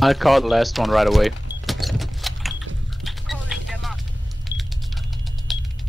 I caught the last one right away.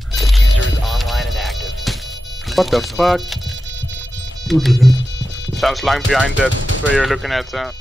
Defuser is online and active. What the fuck? Sounds lying behind that where you're looking at. Uh,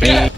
Me. What?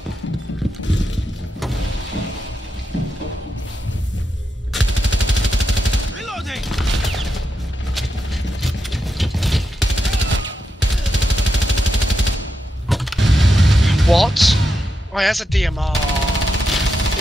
Oh, he has a DMR.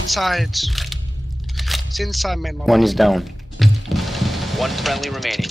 Inside. It's inside main mobile. One is down. One friendly remaining.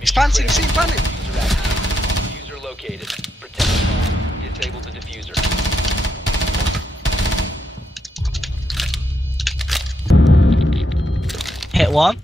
He's planting, see, planting. Defuser located. Protect the bomb. Disable the defuser. Hit one.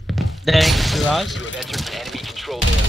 Then two eyes. You have entered an enemy controlled area.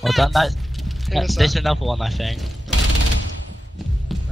Well done. That, Here's there's another one, I think.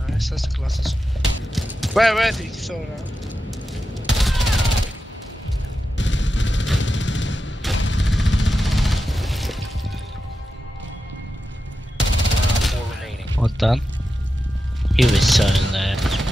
Nice, that's the glasses. Where, where did you throw it out? Four remaining. Well done. He was so low.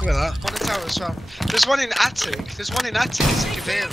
Look at that. One in tower as well. There's one in attic. There's one in attic. It's a Cavalier.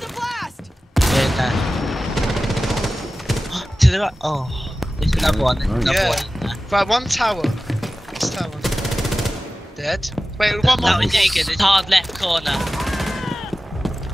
Yeah, no. to the right. Oh, there's another one. There's another Yeah. one in there. Right, one tower. This tower. Dead. Wait, one more. That was really good. It's hard left corner.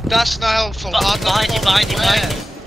That's not helpful. Oh, hard behind you, left behind you, corner.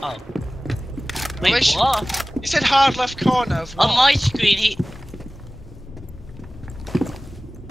behind you. Oh. Wait, Wish- what? You said hard left corner of what? On my screen, he.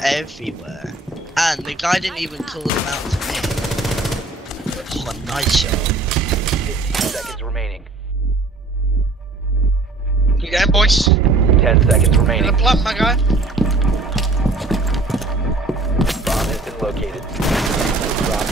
Everywhere. And the guy didn't even call him out to me. Oh, nice shot. 15 seconds remaining. You getting boys? 10 seconds In remaining. the plant, my guy. Bomb has been located. Drop.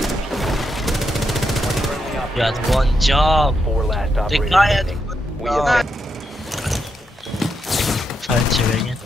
One You had one job. Four last The guy had. standing. We Oh. have Phones are ringing.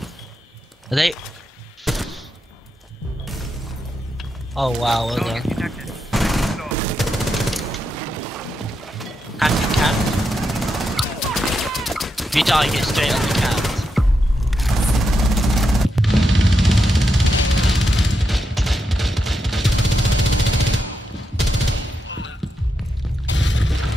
Are they? Oh wow, well done. Happy cat. If you die, get straight on the cat.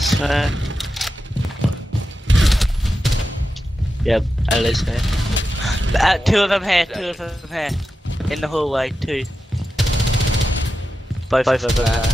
Swear. Yep, Ela's here. Uh, two of them here, two of them here. In the hallway, two both, both of them uh,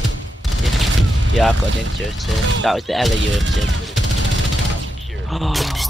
Yeah, I've got an injury too. That was the Ela you injured.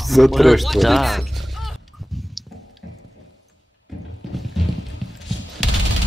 Затрешь Да.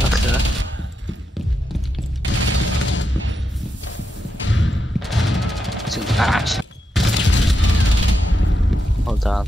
Okay. Too much. Hold on.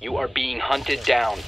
You are being hunted down.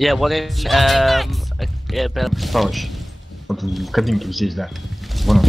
Yeah, one in, um, uh, yeah, but Палыч. Вот в кабинке вот здесь, да. Вон он.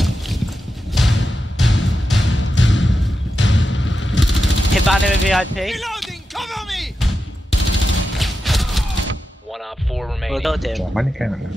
hit banner in VIP. One op four Well, remaining. not him. Нормальная камера.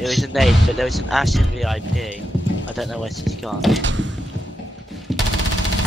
It was a nade, but there was an Ash in VIP. I don't know where she's gone.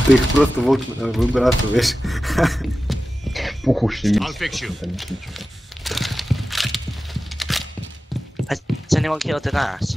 Ты их просто в окна э, выбрасываешь. Похуй что I'll fix you. anyone killed an Ash?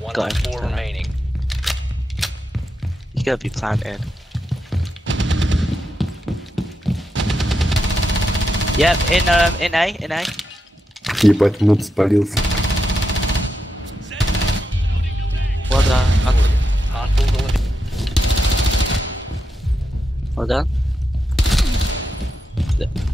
One Got op him. four remaining. He's gonna be planted. Yep, in um in A, in A. Ебать, мут спалился. Well done. Hostiles eliminated. Well done.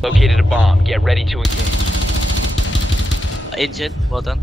Located a bomb. Get ready to engage. Injured. Well done.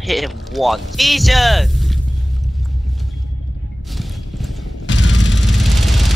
Hit him once. Ethan!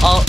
Oh.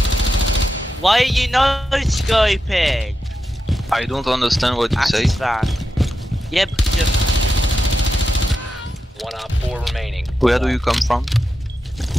Why are you not scoping? I don't understand what you say. Axis van. Yeah, because One op four remaining. Where do you come from?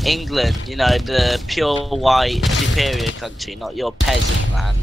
England, you know, the pure white superior country, not your peasant land.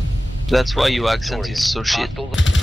That's why your accent is so shit. Hostiles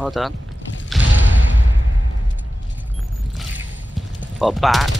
Hold on. Oh, or back.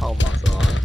Oh my god.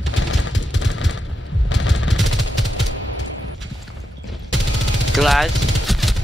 Glass.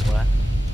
What?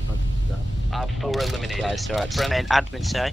What the- Op 4 eliminated. Glass, alright. Friendly And admin say.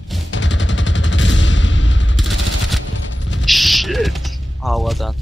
Shit! Oh, well done.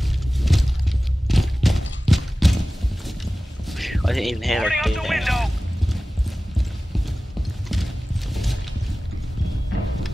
I didn't even hear it. Being there.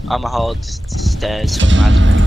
I'm a hold stairs from admin.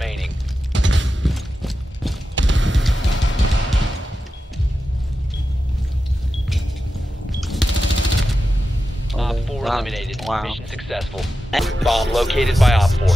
Uh, Op 4. Op 4 wow. eliminated. Wow. Mission successful. Bomb located by Op 4.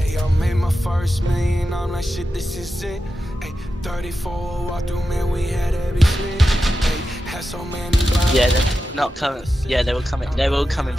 Hey, I made my first million. I'm like, shit, this is it. Hey, 34 walk through, man, we had every split. Hey, had so many Yeah, they're not coming. Yeah, they were coming. They were coming